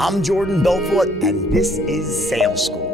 I'm Jordan Belfort, and this is Sales School.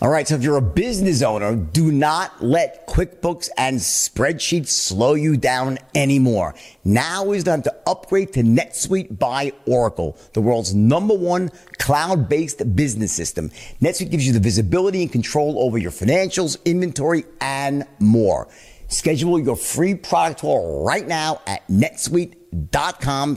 All right, so if you're a business owner, do not let QuickBooks and spreadsheets slow you down anymore. Now is the time to upgrade to NetSuite by Oracle, the world's number one cloud-based business system. NetSuite gives you the visibility and control over your financials, inventory, and more. Schedule your free product tour right now at netsuite.com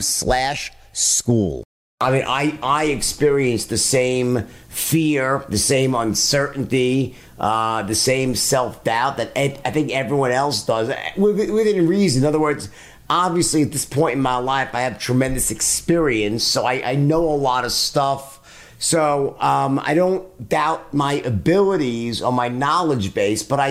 slash school. I mean, I, I experienced the same fear, the same uncertainty, uh, the same self doubt that ed- I think everyone else does within reason. In other words, obviously, at this point in my life, I have tremendous experience, so I, I know a lot of stuff. So um, I don't doubt my abilities or my knowledge base, but I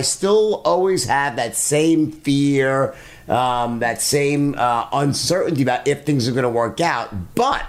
still always have that same fear, um, that same uh, uncertainty about if things are going to work out. But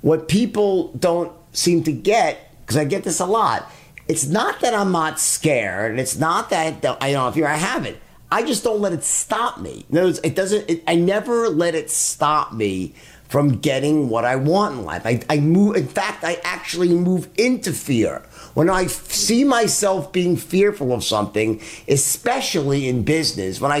what people don't seem to get, because I get this a lot, it's not that I'm not scared, it's not that I don't fear. I have it. I just don't let it stop me. In words, it doesn't. It, I never let it stop me from getting what I want in life. I, I move. In fact, I actually move into fear when I see myself being fearful of something, especially in business. When I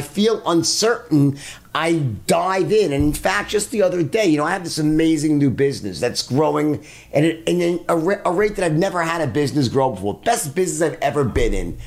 feel uncertain, I dive in. And in fact, just the other day, you know, I have this amazing new business that's growing at, in a, a rate that I've never had a business grow before. Best business I've ever been in.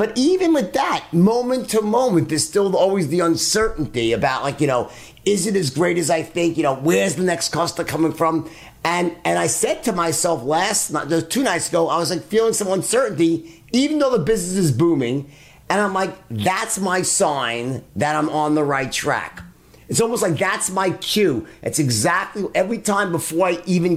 But even with that, moment to moment, there's still always the uncertainty about, like, you know, is it as great as I think? You know, where's the next customer coming from? And and I said to myself last night, two nights ago, I was like feeling some uncertainty, even though the business is booming. And I'm like, that's my sign that I'm on the right track. It's almost like that's my cue. It's exactly every time before I even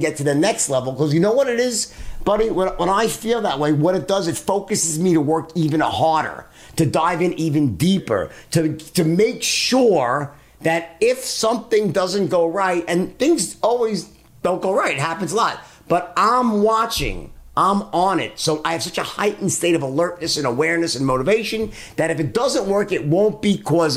get to the next level. Because you know what it is, buddy? When, when I feel that way, what it does, it focuses me to work even harder, to dive in even deeper, to, to make sure that if something doesn't go right, and things always don't go right, it happens a lot, but I'm watching I'm on it. So I have such a heightened state of alertness and awareness and motivation that if it doesn't work, it won't be because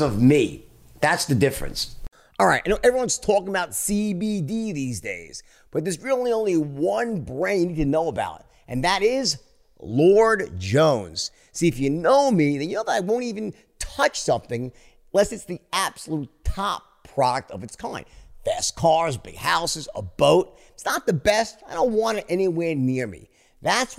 of me. That's the difference. All right, I know everyone's talking about CBD these days, but there's really only one brand you need to know about, and that is Lord Jones. See, if you know me, then you know that I won't even touch something unless it's the absolute top product of its kind. Fast cars, big houses, a boat. It's not the best. I don't want it anywhere near me. That's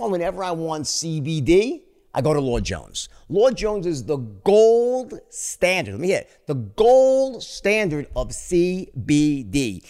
why whenever I want CBD, I go to Lord Jones. Lord Jones is the gold standard. Let me hear it. The gold standard of CBD.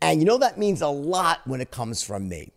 And you know that means a lot when it comes from me.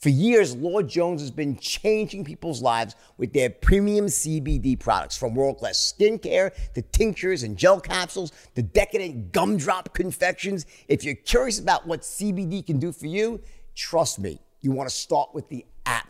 For years, Lord Jones has been changing people's lives with their premium CBD products, from world class skincare to tinctures and gel capsules to decadent gumdrop confections. If you're curious about what CBD can do for you, trust me, you want to start with the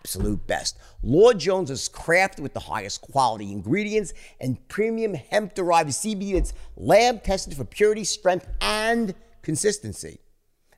absolute best. Lord Jones is crafted with the highest quality ingredients and premium hemp derived CBD that's lab tested for purity, strength, and consistency.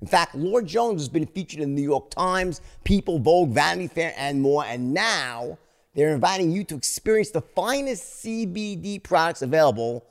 In fact, Lord Jones has been featured in the New York Times, People, Vogue, Vanity Fair, and more. And now they're inviting you to experience the finest CBD products available.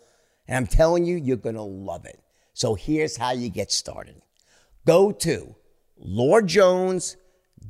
And I'm telling you, you're going to love it. So here's how you get started go to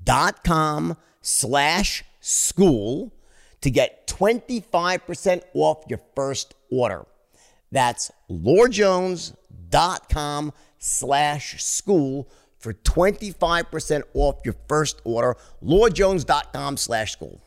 lordjones.com slash school to get 25% off your first order. That's lordjones.com slash school for 25% off your first order. lordjones.com slash school.